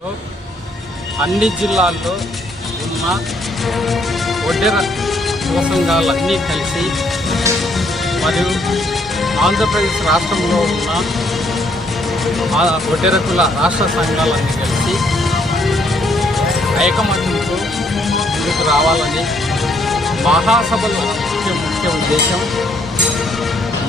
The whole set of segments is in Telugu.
అన్ని జిల్లాల్లో ఉన్న ఒడ్డెర సంఘాలన్నీ కలిసి మరియు ఆంధ్రప్రదేశ్ రాష్ట్రంలో ఉన్న ఆ రాష్ట్ర సంఘాలన్నీ కలిసి ఐకమత్యంతో ముందుకు రావాలని మహాసభల ముఖ్య ముఖ్య ఉద్దేశం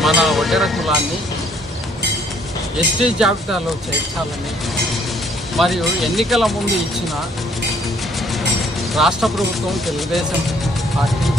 మన ఒడ్డెర కులాన్ని ఎస్టీ జాబితాలో చేర్చాలని మరియు ఎన్నికల ముందు ఇచ్చిన రాష్ట్ర ప్రభుత్వం తెలుగుదేశం పార్టీ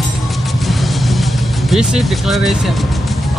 బీసీ డిక్లరేషన్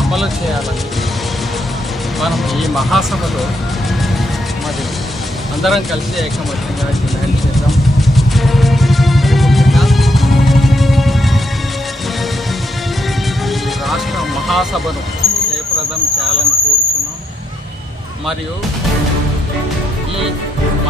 అమలు చేయాలని మనం ఈ మహాసభలో మరి అందరం కలిసి ఏకమత్యంగా డిమాండ్ చేద్దాం. రాష్ట్ర మహాసభను జయప్రదం చేయాలని కోరుచున్నాం. మరియు ఈ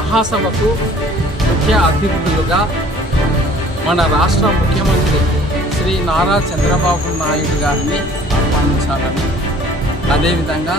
మహాసభకు ముఖ్య అతిథులుగా మన రాష్ట్ర ముఖ్యమంత్రి శ్రీ నారా చంద్రబాబు నాయుడు గారిని ఆహ్వానించాలని. అదేవిధంగా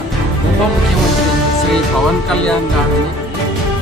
ఉప ముఖ్యమంత్రి శ్రీ పవన్ కళ్యాణ్ గారిని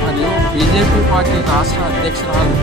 మరియు బీజేపీ పార్టీ రాష్ట్ర అధ్యక్షురాలు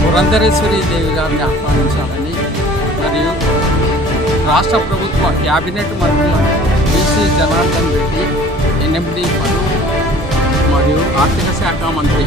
పురంధరేశ్వరి దేవి గారిని ఆహ్వానించాలని మరియు రాష్ట్ర ప్రభుత్వ క్యాబినెట్ మంత్రులను బీసీ జనార్దన్ రెడ్డి ఎన్ఎండి శాఖ మంత్రి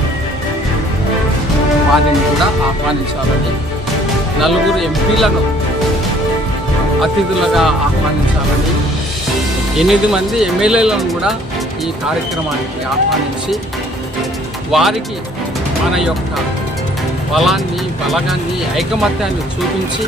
వారిని కూడా ఆహ్వానించాలని నలుగురు ఎంపీలను అతిథులుగా ఆహ్వానించాలని ఎనిమిది మంది ఎమ్మెల్యేలను కూడా ఈ కార్యక్రమానికి ఆహ్వానించి వారికి మన యొక్క బలాన్ని బలగాన్ని ఐకమత్యాన్ని చూపించి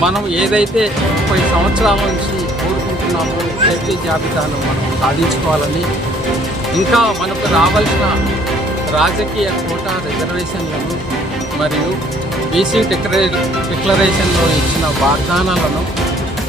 మనం ఏదైతే ముప్పై సంవత్సరాల నుంచి కోరుకుంటున్నామో సేఫ్టీ జాబితాను మనం సాధించుకోవాలని. ఇంకా మనకు రావాల్సిన రాజకీయ కోటా రిజర్వేషన్లను మరియు బీసీ డిక్లరే డిక్లరేషన్లో ఇచ్చిన వాగ్దానాలను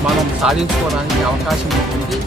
మనం సాధించుకోవడానికి అవకాశం ఉంటుంది.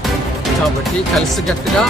కాబట్టి కలిసికట్టుగా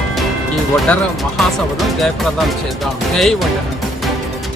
ఈ ఒడ్డర మహాసభను జయప్రదం చేద్దాం. జై ఒడ్డర